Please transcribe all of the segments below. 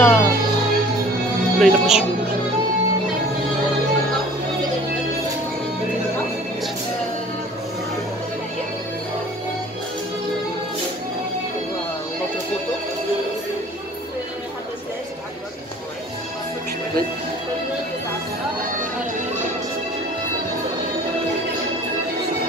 na. no meio da coxinha.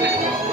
Thank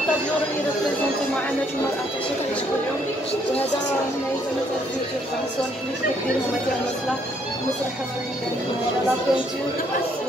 الطابلو راه يريبريزونتي معاناة المرأة في تعيش كل يوم وهذا هنايا مثلا في الفرنسا اللي كديرهم مثلا مسرح مسرح يعني لا بينتور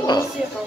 والموسيقى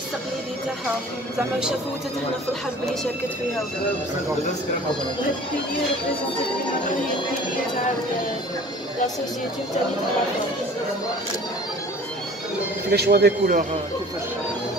اللباس التقليدي تاعها. زعما شافوا تتهنا في الحرب اللي شاركت فيها. وهاد البيديو ريبريزونتي هي تاع لا سوسيتي تاع لي شوا دي كولور كيفاش؟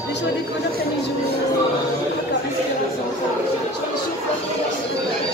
لي شوا دي كولور كانوا يجوا هكا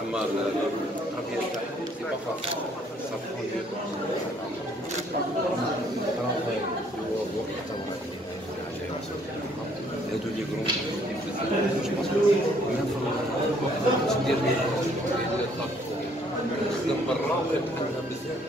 ثم التربيه تاعها دي بقى صافي هادو لي كرون دير نخدم برا وكنتعلم بزاف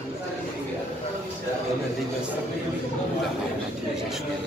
أنا اللباس تاعها ما كاينش شوية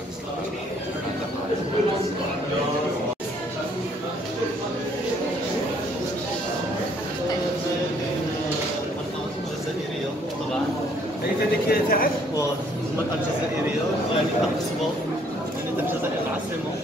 الجزائرية طبعا يعني هذيك تاعك والمرأة الجزائرية يعني أقسمه يعني الجزائر العاصمة.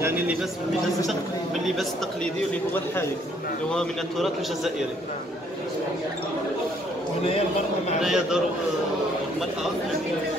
يعني اللباس باللباس باللباس التقليدي اللي هو الحايل اللي هو من التراث الجزائري. وهنايا المرأة هنايا دار آه، المرأة. هي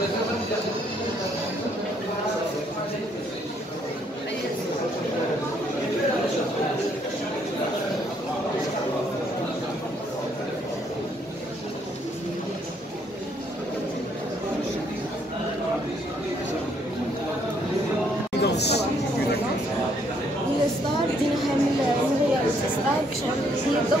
ستار شغل هي الضوء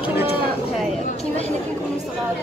وكما هاي كيما حنا كي نكونوا صغار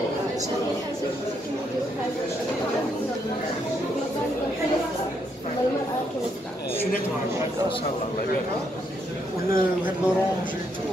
وهاد لورونج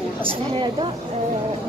والاصفر هذا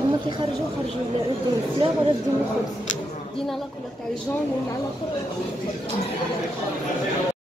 هما كيخرجوا خرجوا ردوا الفلور وردوا الخبز دينا لا كولور تاع الجون مع الآخر